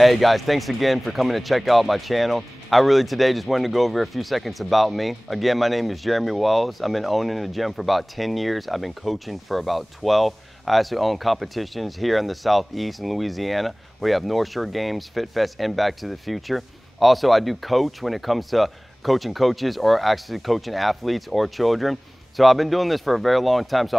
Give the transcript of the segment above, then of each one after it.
Hey guys, thanks again for coming to check out my channel. I really today just wanted to go over a few seconds about me. Again, my name is Jeremy Wells. I've been owning a gym for about 10 years. I've been coaching for about 12. I also own competitions here in the Southeast in Louisiana. We have North Shore Games, Fit Fest, and Back to the Future. Also, I do coach when it comes to coaching coaches or actually coaching athletes or children. So I've been doing this for a very long time. So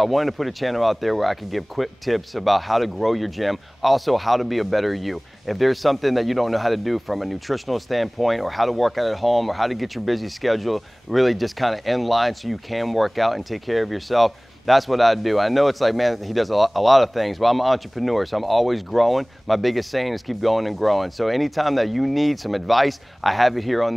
I wanted to put a channel out there where I could give quick tips about how to grow your gym, also how to be a better you. If there's something that you don't know how to do from a nutritional standpoint or how to work out at home or how to get your busy schedule really just kind of in line so you can work out and take care of yourself, that's what I do. I know it's like, man, he does a lot, a lot, of things. Well, I'm an entrepreneur, so I'm always growing. My biggest saying is keep going and growing. So anytime that you need some advice, I have it here on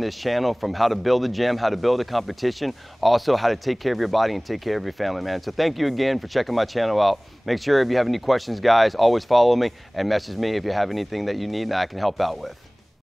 this channel from how to build a gym, how to build a competition, also how to take care of your body and take care of your family, man. So thank you again for checking my channel out. Make sure if you have any questions, guys, always follow me and message me if you have anything that you need and I can help out with.